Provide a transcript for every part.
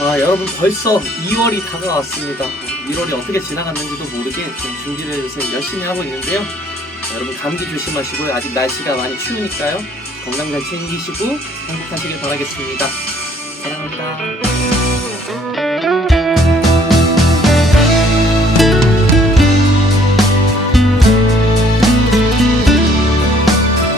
아 여러분 벌써 2월이 다가왔습니다. 1월이 어떻게 지나갔는지도 모르게 지금 준비를 요새 열심히 하고 있는데요. 여러분 감기 조심하시고요. 아직 날씨가 많이 추우니까요. 건강 잘 챙기시고 행복하시길 바라겠습니다. 사랑합니다.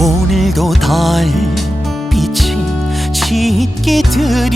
오늘도 짙게 들이오면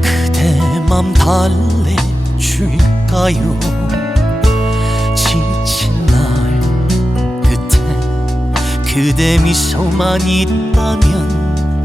그대 맘 달래줄까요? 지친 날 끝에 그대 미소만 있다면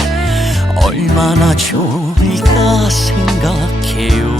얼마나 좋을까 생각해요.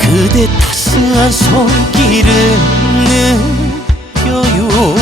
그대 따스한 손길을 느껴요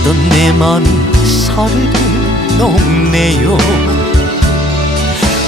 얼었던 내 맘이 살을 녹네요.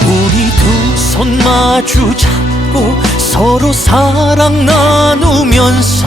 우리 두 손 마주 잡고 서로 사랑 나누면서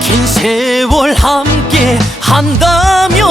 긴 세월 함께 한다면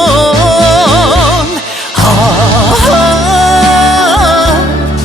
아,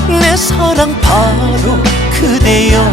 내 사랑 바로 그대여.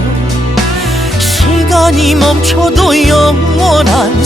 시간이 멈춰도 영원한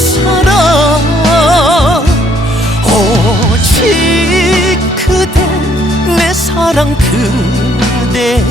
사랑 그대여.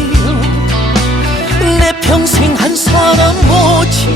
내 평생 한 사람 오직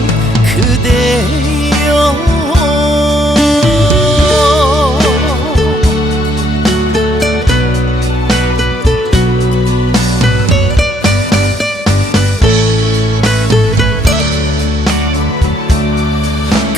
그대여.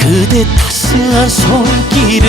그대 따스한 손길을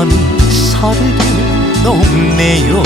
맘이 살을 녹네요.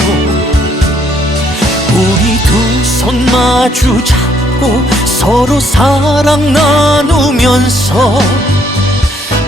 우리 두 손 마주 잡고 서로 사랑 나누면서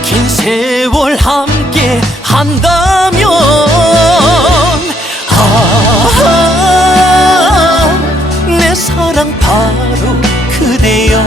긴 세월 함께 한다면 아, 내 사랑 바로 그대여.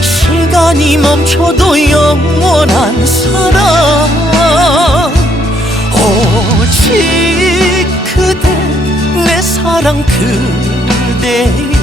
시간이 멈춰도 영원한 사랑 사랑 그대여.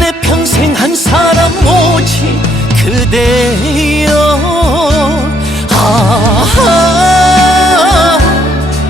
내 평생 한 사람 오직 그대여. 아,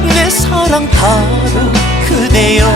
내 사랑 바로 그대여.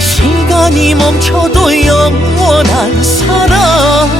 시간이 멈춰도 영원한 사랑.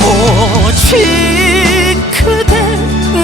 오직 그대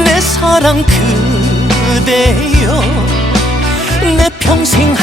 내 사랑 그대여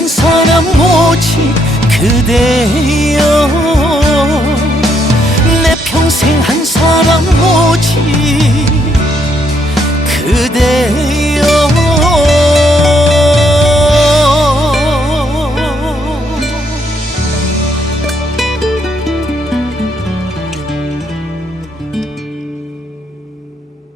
한 사람 오직 그대여